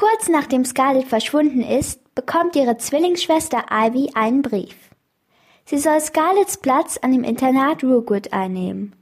Kurz nachdem Scarlett verschwunden ist, bekommt ihre Zwillingsschwester Ivy einen Brief. Sie soll Scarletts Platz an dem Internat Rookwood einnehmen.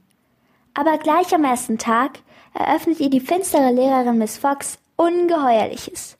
Aber gleich am ersten Tag eröffnet ihr die finstere Lehrerin Miss Fox Ungeheuerliches.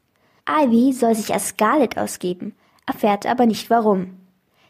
Ivy soll sich als Scarlett ausgeben, erfährt aber nicht warum.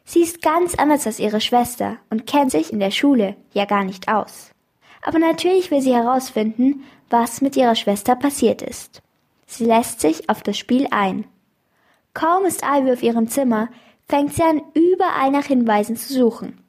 Sie ist ganz anders als ihre Schwester und kennt sich in der Schule ja gar nicht aus. Aber natürlich will sie herausfinden, was mit ihrer Schwester passiert ist. Sie lässt sich auf das Spiel ein. Kaum ist Ivy auf ihrem Zimmer, fängt sie an, überall nach Hinweisen zu suchen.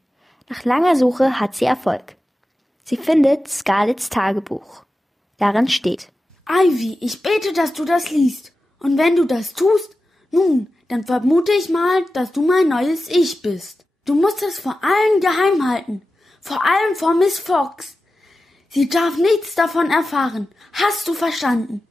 Nach langer Suche hat sie Erfolg. Sie findet Scarletts Tagebuch. Darin steht Ivy, ich bete, dass du das liest. Und wenn du das tust, nun, dann vermute ich mal, dass du mein neues Ich bist. Du musst es vor allen geheim halten. Vor allem vor Miss Fox. Sie darf nichts davon erfahren. Hast du verstanden?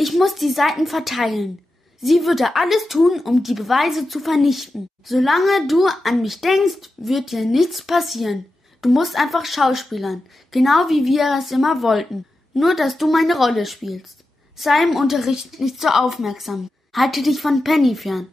Ich muss die Seiten verteilen. Sie würde alles tun, um die Beweise zu vernichten. Solange du an mich denkst, wird dir nichts passieren. Du musst einfach schauspielern, genau wie wir es immer wollten. Nur, dass du meine Rolle spielst. Sei im Unterricht nicht so aufmerksam. Halte dich von Penny fern.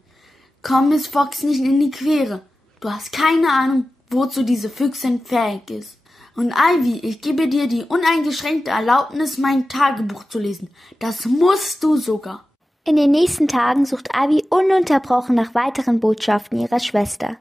Komm Miss Fox nicht in die Quere. Du hast keine Ahnung, wozu diese Füchsin fähig ist. Und Ivy, ich gebe dir die uneingeschränkte Erlaubnis, mein Tagebuch zu lesen. Das musst du sogar. In den nächsten Tagen sucht Ivy ununterbrochen nach weiteren Botschaften ihrer Schwester.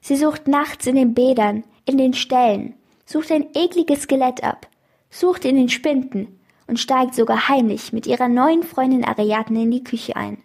Sie sucht nachts in den Bädern, in den Ställen, sucht ein ekliges Skelett ab, sucht in den Spinden und steigt sogar heimlich mit ihrer neuen Freundin Ariadne in die Küche ein.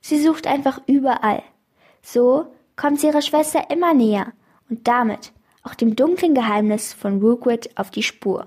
Sie sucht einfach überall. So kommt sie ihrer Schwester immer näher und damit auch dem dunklen Geheimnis von Rookwood auf die Spur.